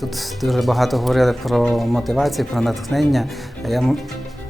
Тут дуже багато говорили про мотивацію, про натхнення. А Я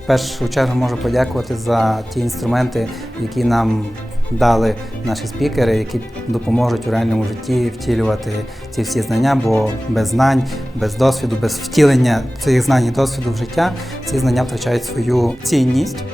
першу чергу можу подякувати за ті інструменти, які нам дали наші спікери, які допоможуть у реальному житті втілювати ці всі знання, бо без знань, без досвіду, без втілення цих знань і досвіду в життя ці знання втрачають свою цінність.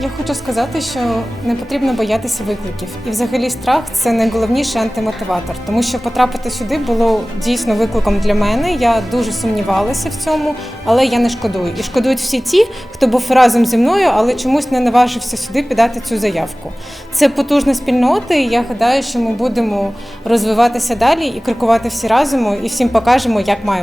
Я хочу сказати, що не потрібно боятися викликів. І взагалі страх це найголовніший антимотиватор, тому що потрапити сюди було дійсно викликом для мене. Я дуже сумнівалася в цьому, але я не шкодую. І шкодують всі ті, хто був разом зі мною, але чомусь не наважився сюди підати цю заявку. Це потужна спільнота, і я гадаю, що ми будемо розвиватися далі і крокувати всі разом, і всім покажемо, як має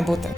бути.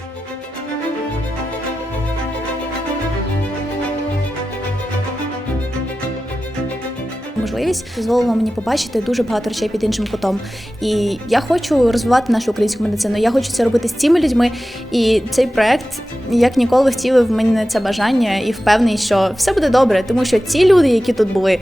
Можливість дозволила мені побачити дуже багато речей під іншим кутом. І я хочу розвивати нашу українську медицину. Я хочу це робити з цими людьми. І цей проект як ніколи втілив в мене це бажання і впевнений, що все буде добре, тому що ці люди, які тут були,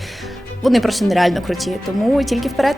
вони просто нереально круті. Тому тільки вперед.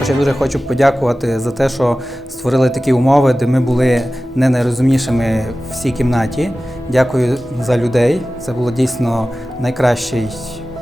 Також дуже хочу подякувати за те, що створили такі умови, де ми були не найрозумнішими в всій кімнаті. Дякую за людей. Це було дійсно найкращий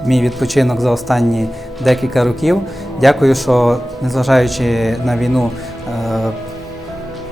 мій відпочинок за останні декілька років. Дякую, що незважаючи на війну.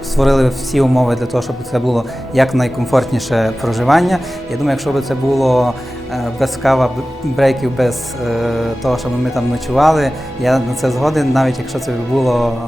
Створили всі умови для того, щоб це було як найкомфортніше проживання. Я думаю, якщо б це було е, без кава брейків, без е, того, щоб ми там ночували, я на це згоден, навіть якщо це було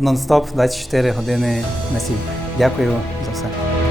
е, нон-стоп 24 години на 7. Дякую за все.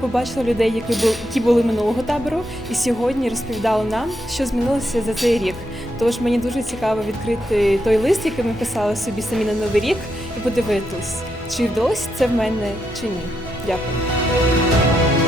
Побачила людей, які були, які були минулого табору, і сьогодні розповідали нам, що змінилося за цей рік. Тож мені дуже цікаво відкрити той лист, який ми писали собі самі на новий рік, і подивитись, чи вдалося це в мене чи ні. Дякую.